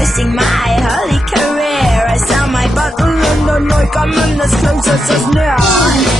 wasting my holy career. I saw my bottle and the night coming as close as is near.